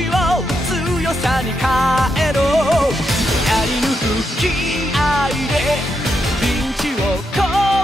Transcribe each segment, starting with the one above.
時を強さに変えろ。やり抜く気合でピンチを越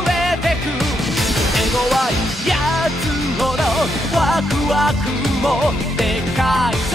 えてく。エゴはいいやつほどワクワクもでかいぜ。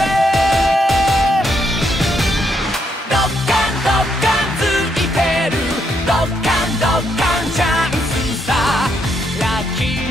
ドッカンドッカンついてる。ドッカンドッカンチャンスさ。ラッキー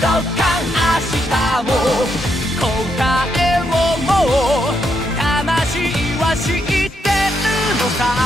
ドカン明日も答えをもう魂は知ってるのさ